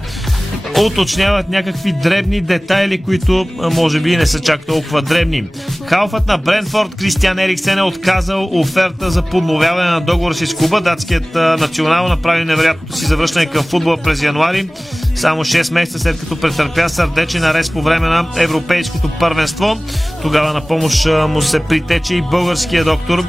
уточняват някакви дребни детайли, които а, може би не са чак толкова дребни. Халфът на Бренфорд Кристиан Ериксен е отказал оферта за подновяване на договор с клуба. Датският а, национал направи невероятното си завръщане към футбола през януари, само 6 месеца след като претърпя сърдечен арест по време на Европейското първенство. Тогава на помощ му се притече и българския доктор,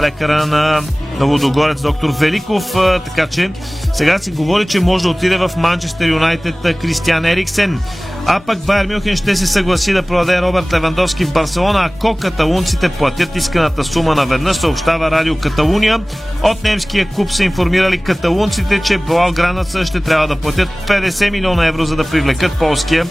лекара на Лудогорец доктор Великов, така че сега си говори, че може да отиде в Манчестър Юнайтед Кристиан Ериксен. А пък Байер Мюхен ще се съгласи да продаде Робърт Левандовски в Барселона, ако каталунците платят исканата сума наведнъж, съобщава Радио Каталуния. От немския клуб са информирали каталунците, че Блаугранаца ще трябва да платят 50 милиона евро, за да привлекат полския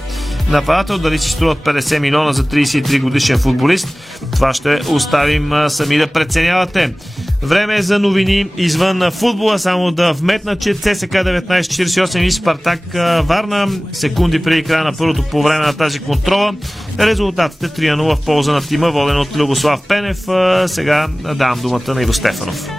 нападател. Дали си струват 50 милиона за 33 годишен футболист, това ще оставим сами да преценявате. Време е за новини извън футбола. Само да вметна, че ЦСК 1948 и Спартак Варна секунди преди края на първото по време на тази контрола. Резултатът е 3-0 в полза на тима, воден от Любослав Пенев. Сега давам думата на Иво Стефанов.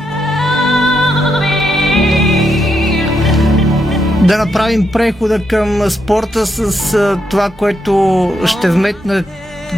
Да направим прехода към спорта с това, което ще вметна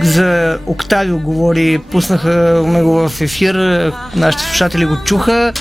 за Октавио говори, пуснаха ме го в ефир, нашите слушатели го чуха.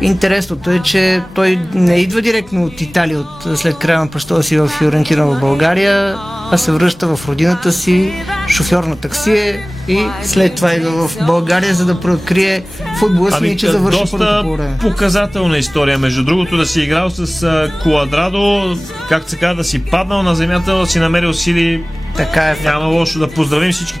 Интересното е, че той не идва директно от Италия от, след края на престола си в Фиорентина в България, а се връща в родината си, шофьор на такси е и след това идва в България, за да преоткрие футбола си, ами, че завърши доста показателна история. Между другото да си играл с Куадрадо, как се казва, да си паднал на земята, да си намерил сили така е. Няма лошо да поздравим всички,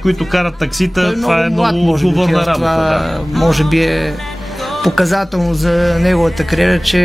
които карат таксита. Той е това е много отговорна работа. Това, да. Може би е показателно за неговата кариера, че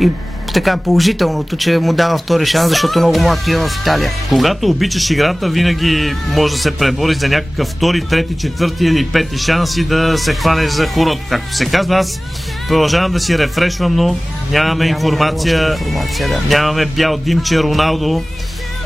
и така положителното, че му дава втори шанс, защото много млад е в Италия. Когато обичаш играта, винаги може да се пребори за някакъв втори, трети, четвърти или пети шанс и да се хване за хорото. Както се казва, аз продължавам да си рефрешвам, но нямаме Няма информация, информация да. нямаме бял дим, че Роналдо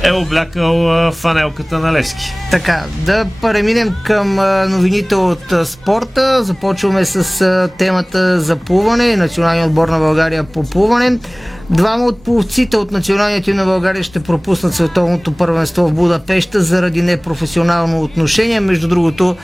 е облякал фанелката на Левски. Така, да преминем към новините от спорта. Започваме с темата за плуване. Националният отбор на България по плуване. Двама от пловците от националния тим на България ще пропуснат световното първенство в Будапешта заради непрофесионално отношение. Между другото,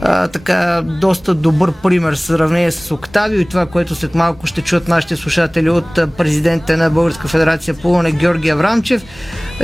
а, така доста добър пример в сравнение с Октавио и това, което след малко ще чуят нашите слушатели от президента на Българска федерация плуване Георги Аврамчев.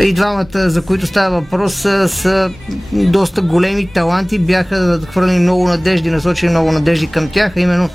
И двамата, за които става въпрос, са, доста големи таланти, бяха хвърлени много надежди, насочени много надежди към тях, а именно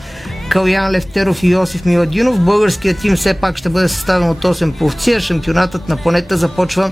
Калян Левтеров и Йосиф Миладинов. Българският тим все пак ще бъде съставен от 8 пловци, а шампионатът на планета започва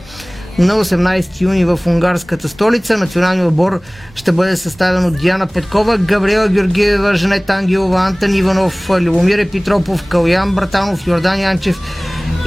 на 18 юни в унгарската столица. Националният отбор ще бъде съставен от Диана Петкова, Габриела Георгиева, Женет Ангелова, Антон Иванов, Любомир Петропов, Калян Братанов, Йордан Янчев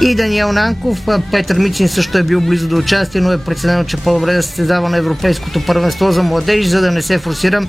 и Даниел Нанков. Петър Мичин също е бил близо до участие, но е преценено, че по-добре да се създава на Европейското първенство за младежи, за да не се форсира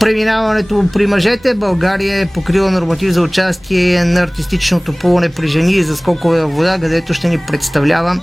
преминаването при мъжете. България е покрила норматив за участие на артистичното плуване при жени и за скокове във вода, където ще ни представлява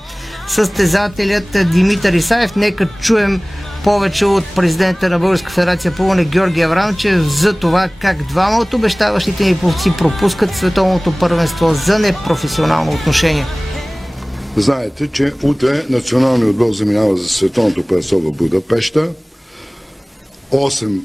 състезателят Димитър Исаев. Нека чуем повече от президента на Българска федерация плуване Георгия Аврамчев за това как двама от обещаващите ни пловци пропускат световното първенство за непрофесионално отношение. Знаете, че утре националният отбор заминава за световното първенство в Будапешта. 8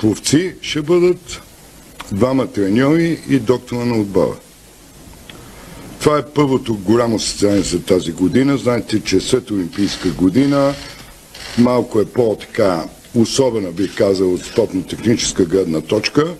пловци ще бъдат, двама треньори и доктора на отбора. Това е първото голямо състезание за тази година. Знаете, че след Олимпийска година малко е по-така особена, бих казал, от спортно-техническа гледна точка,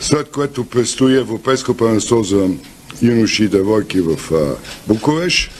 след което предстои Европейско първенство за юноши и девойки в Букуреш,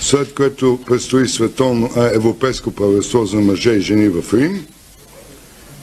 след което предстои световно, а, Европейско първенство за мъже и жени в Рим,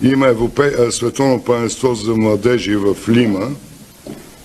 има Европе... световно първенство за младежи в Лима,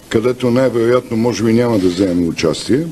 където най-вероятно може би няма да вземем участие.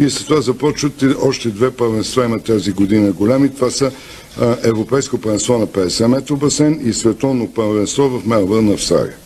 И след това започват още две първенства има тази година голями. Това са а, Европейско първенство на 50 метро басейн и Световно първенство в Мелбърн, Австралия.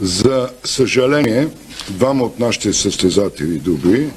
За съжаление, двама от нашите състезатели добри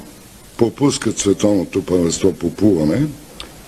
пропускат Световното първенство по плуване.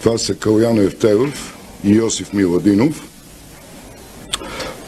Това са Каляно Евтеров и Йосиф Миладинов.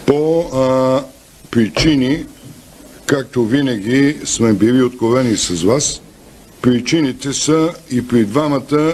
По а, причини, както винаги сме били откровени с вас, причините са и при двамата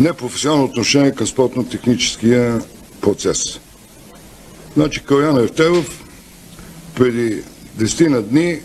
непрофесионално отношение към спортно-техническия процес. Значи Калян Евтеров преди 10 на дни,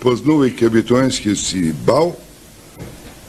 празнувайки абитуенския си бал,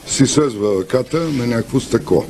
си свезва ръката на някакво стъкло.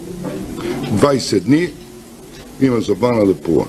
20 дни има забана да плува.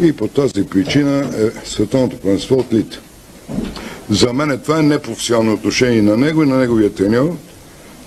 И по тази причина е световното първенство отлита. За мен това е непрофесионално отношение на него и на неговия треньор.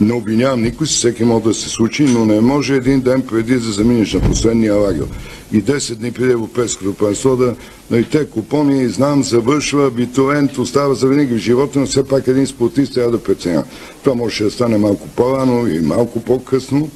Не обвинявам никой, всеки може да се случи, но не може един ден преди да заминеш на последния лагер и 10 дни преди Европейското първенство да нали, те купони, знам, завършва, абитуент, остава за винаги в живота, но все пак един спортист трябва да преценя. Това може да стане малко по-рано и малко по-късно,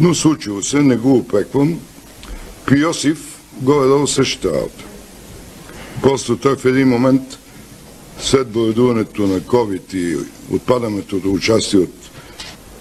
но случило се, не го опеквам. При Йосиф горе-долу същата работа. Просто той в един момент след боледуването на COVID и отпадането до участие от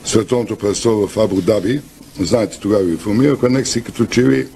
Световното престо в Абу Даби, знаете, тогава ви информирах, нека си като че ви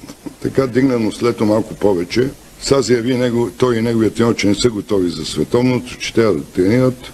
така дигна нослето малко повече. Сега заяви него, той и неговият тренер, че не са готови за световното, че трябва да тренират.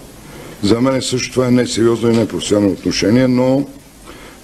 За мен също това е несериозно и непрофесионално отношение, но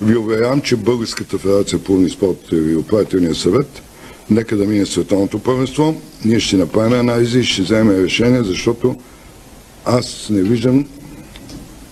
ви уверявам, че Българската федерация по спорт и управителния съвет нека да мине световното първенство. Ние ще направим анализи и ще вземем решение, защото аз не виждам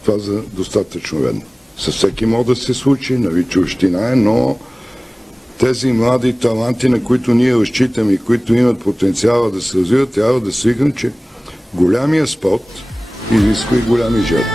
това за достатъчно ведно. Със всеки може да се случи, чуждина е, но тези млади таланти, на които ние разчитаме и които имат потенциала да се развиват, трябва да свикнем, че голямия спорт изисква и голями жертви.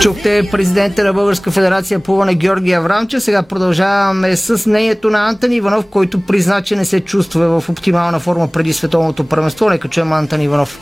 Чухте президента на Българска федерация плуване Георги Аврамче. Сега продължаваме с мнението на Антон Иванов, който призна, че не се чувства в оптимална форма преди световното първенство. Нека чуем Антон Иванов.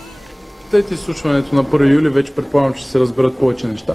След изслушването на 1 юли вече предполагам, че ще се разберат повече неща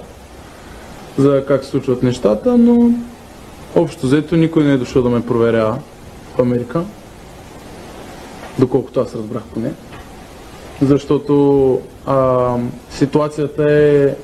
за как се случват нещата, но общо взето никой не е дошъл да ме проверява в Америка, доколкото аз разбрах поне. Защото а, ситуацията е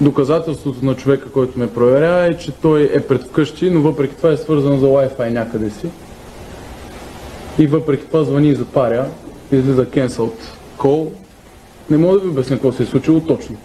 доказателството на човека, който ме проверява е, че той е пред вкъщи, но въпреки това е свързан за Wi-Fi някъде си. И въпреки това звъни и запаря, излиза cancelled call. Не мога да ви обясня какво се е случило точно.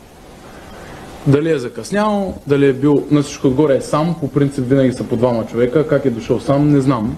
Дали е закъснял, дали е бил на всичко отгоре е сам, по принцип винаги са по двама човека, как е дошъл сам, не знам.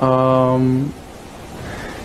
А,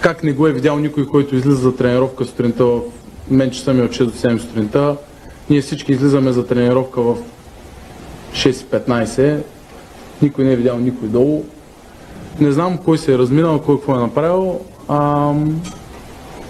как не го е видял никой, който излиза за тренировка сутринта в мен часа ми е от 6 до 7 сутринта. Ние всички излизаме за тренировка в 6.15. Никой не е видял никой долу. Не знам кой се е разминал, кой какво е направил, а,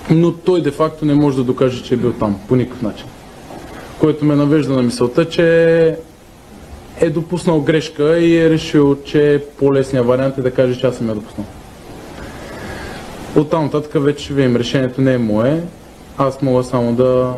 но той де-факто не може да докаже, че е бил там по никакъв начин което ме навежда на мисълта, че е допуснал грешка и е решил, че по-лесният вариант е да каже, че аз съм я допуснал. От там нататък вече видим, решението не е мое. Аз мога само да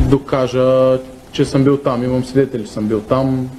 докажа, че съм бил там. Имам свидетели, че съм бил там.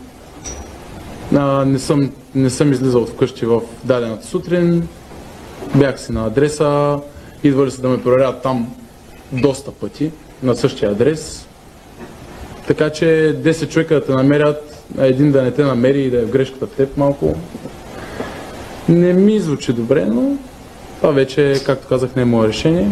А, не, съм, не съм излизал от вкъщи в дадената сутрин. Бях си на адреса. Идвали се да ме проверяват там доста пъти на същия адрес. Така че 10 човека да те намерят, а един да не те намери и да е в грешката в теб малко. Не ми звучи добре, но това вече, както казах, не е мое решение.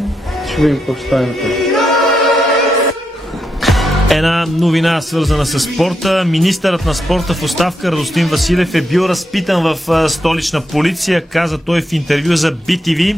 Ще видим какво ще стане. Една новина свързана с спорта. Министърът на спорта в оставка Радостин Василев е бил разпитан в столична полиция, каза той в интервю за BTV.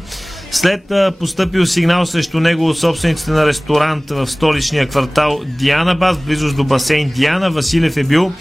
След поступил сигнал срещу него от собствениците на ресторант в столичния квартал Диана Бас, близост до басейн Диана, Василев е бил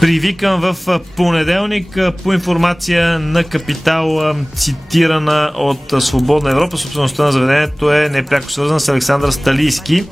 привикан в понеделник по информация на Капитал, цитирана от Свободна Европа. Собствеността на заведението е непряко свързана с Александър Сталийски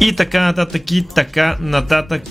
и така нататък и така нататък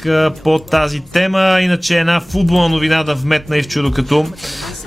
по тази тема. Иначе една футболна новина да вметна и в чудо, като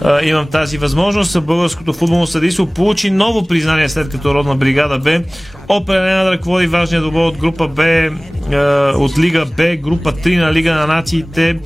а, имам тази възможност. Българското футболно съдийство получи ново признание след като Родна бригада Б определена да ръководи важния добър от група Б, а, от Лига Б, група 3 на Лига на нациите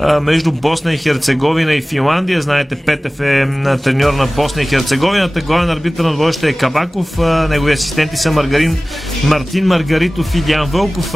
а, между Босна и Херцеговина и Финландия. Знаете, Петев е треньор на Босна и Херцеговина. Главен арбитър на двоеща е Кабаков. Негови асистенти са Маргарин, Мартин Маргаритов и Диан Вълков.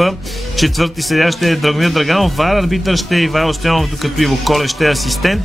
Четвърти съдя ще е Драгомир Драганов. Вар арбитър ще е Ивайло Стоянов, докато Иво Коле ще е асистент.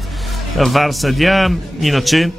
Вар съдя. Иначе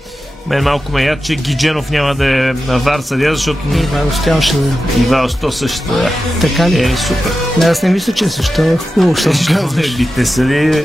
мен малко ме яд, че Гидженов няма да е вар съдя, защото... Ивайло Стоянов ще да. Ивайло Сто също да. Така ли? Е, супер. Не, аз не мисля, че е също. е Хубаво, що казваш. Бите са ли...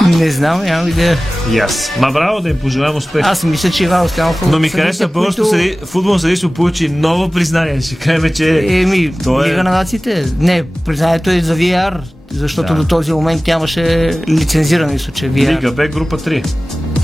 Не знам, нямам идея. И аз. Ма браво да им пожелаем успех. Аз мисля, че Ивайло Стоянов... Но ми хареса българското които... съди... футболно съдийство получи ново признание. Ще кажем, че... Еми, то е... Лига на нациите. Не, признанието е за VR, защото Да. до този момент нямаше лицензирано, мисля, че VR. Лига Б, група 3.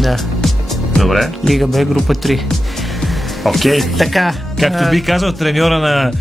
Да. Добре. Лига Б, група 3. Окей. Така. Както а, би казал треньора на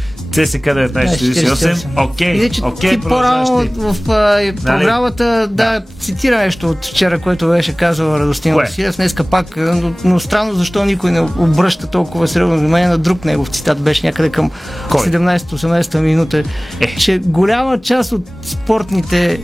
ЦСК 1948. Окей. Окей, по-рано ти. в а, програмата да, цитира нещо от вчера, което беше казал Радостин? Василев. Днеска пак, но, но странно защо никой не обръща толкова сериозно внимание на друг негов цитат. Беше някъде към 17-18 минута, Е. че голяма част от спортните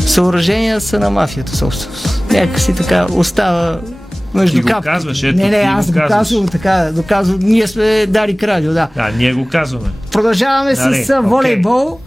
съоръжения са на мафията собственост. Някакси така остава между Ти го капки. казваш, ето, не, не, аз го казваш. казвам така, доказвам. Ние сме Дарик Радио, да. Да, ние го казваме. Продължаваме Нали, с а, волейбол.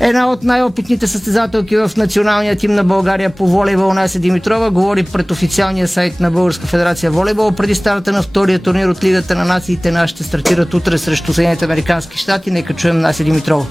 Една от най-опитните състезателки в националния тим на България по волейбол Нася Димитрова говори пред официалния сайт на Българска федерация волейбол. Преди старта на втория турнир от Лигата на нациите на ще стартират утре срещу Съединените Американски щати. Нека чуем Нася Димитрова.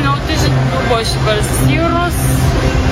Много тежък бой ще бъде със сигурност.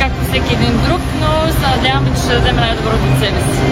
Както всеки един друг, но надяваме, че ще дадем най-доброто от себе си.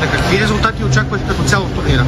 На какви резултати очаквате като цяло в турнира?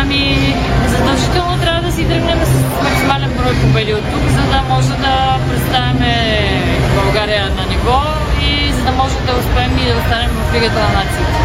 Ами, задължително трябва да си тръгнем с максимален брой победи от тук, за да може да представим България на ниво и за да може да успеем и да останем в Лигата на нациите.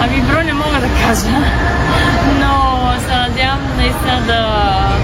Ами брой не мога да кажа, но се надявам наистина да,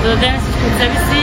да дадем всичко от себе си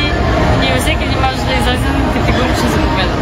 и във всеки един мач да излезем категорично за победа.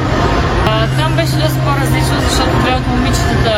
Там беше доста по-различно, защото две от момичетата,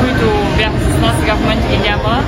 които бяха с нас, сега в момента ги няма.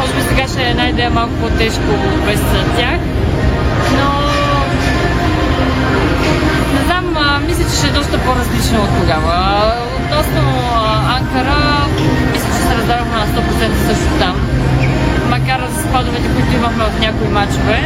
Може би сега ще е една идея малко по-тежко без тях, но не знам, мисля, че ще е доста по-различно от тогава. Относно Анкара, мисля, че се раздавахме на 100% също там. Макар с спадовете, които имахме в някои матчове.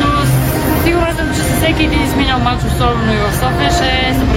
Но сигурна съм, че с всеки един изминал матч, особено и в София, ще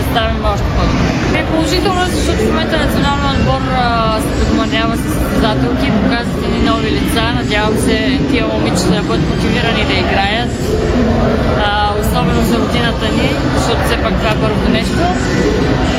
представим още по-добре. Е положително, защото в момента националният отбор а, се подманява с състезателки, показват едни нови лица. Надявам се тия момичета да бъдат мотивирани да играят. А, особено за родината ни, защото все пак това е първото нещо.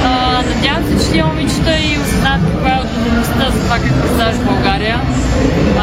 А, надявам се, че тия момичета и осъзнат каква е отговорността за това как представяш България.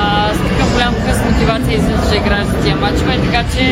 А, с какъв голям къс мотивация излизаш да играеш за тия матчове. Така че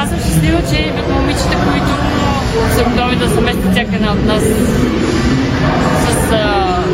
аз съм щастлива, че имат момичета, които са готови да заместят всяка една от нас с а,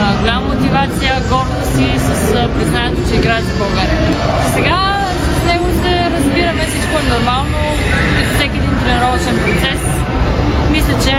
а, голяма мотивация, гордост и с а, признанието, че играят за България. Сега с него се разбираме, всичко е нормално, като всеки един тренировъчен процес. Мисля, че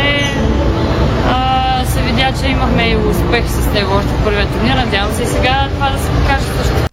а, се видя, че имахме и успех с него още в първия турнир. Надявам се и сега това да се покаже също.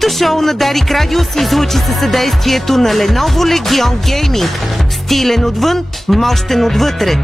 Спортното шоу на Дарик Радио се излучи със съдействието на Lenovo Legion Gaming. Стилен отвън, мощен отвътре.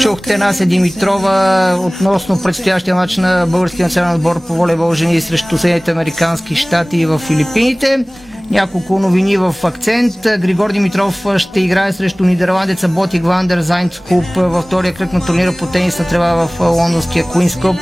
Чухте Нася Димитрова относно предстоящия матч на българския национален отбор по волейбол жени срещу Съединените Американски щати в Филипините. Няколко новини в акцент. Григор Димитров ще играе срещу нидерландеца Ботик Вандер Зайнц Куп във втория кръг на турнира по тенис на трева в лондонския Куинс Къп.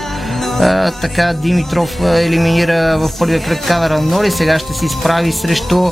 така Димитров елиминира в първия кръг Камеран Нори. Сега ще се изправи срещу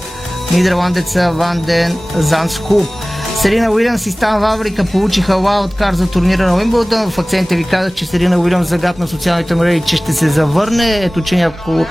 нидерландеца Ванден Занц Куп. Серина Уилямс и Стан Ваврика получиха лаудкар за турнира на Уимбълдън. В акцента ви казах, че Серина Уилямс загадна социалните мрежи, че ще се завърне. Ето, че няколко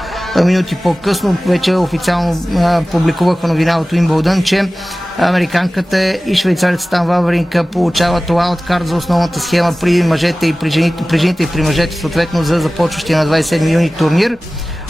минути по-късно вече официално а, публикуваха новина от Уимбълдън, че американката и швейцарец Стан Вавринка получават лаудкар за основната схема при мъжете и при жените, при жените и при мъжете, съответно за започващия на 27 юни турнир.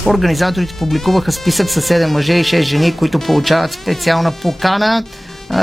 Организаторите публикуваха списък с 7 мъже и 6 жени, които получават специална покана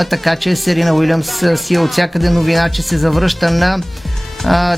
така че Серина Уилямс си е от всякъде новина, че се завръща на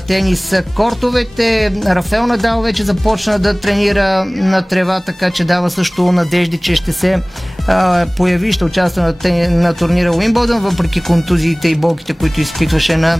тенис кортовете. Рафел Надал вече започна да тренира на трева, така че дава също надежди, че ще се появи, ще участва на, тени, на турнира Уимбълдън, въпреки контузиите и болките, които изпитваше на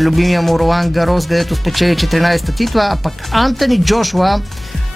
любимия му Ролан Гарос, където спечели 14-та титла, а пък Антони Джошуа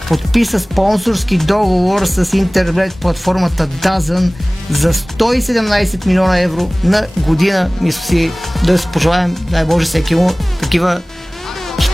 подписа спонсорски договор с интернет платформата Dazn за 117 милиона евро на година. Мисля си да се пожелаем, дай Боже, всеки му такива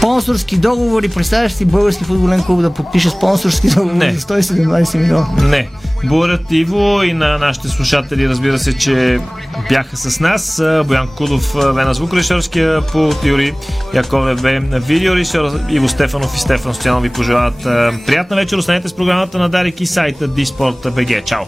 спонсорски договори. Представяш си български футболен клуб да подпише спонсорски договори Не. за 117 милиона? Не. Благодаря ти, Иво, и на нашите слушатели, разбира се, че бяха с нас. Боян Кудов бе на звукорежисьорския по Юри Яковлев видеорежисьор, Иво Стефанов и Стефан Стоянов ви пожелават приятна вечер. Останете с програмата на Дарик и сайта Диспорт.бг. Чао!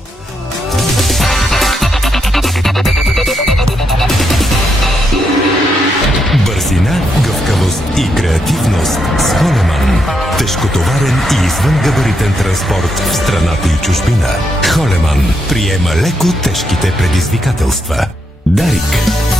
Тежкотоварен и извънгабаритен транспорт в страната и чужбина. Холеман приема леко тежките предизвикателства. Дарик.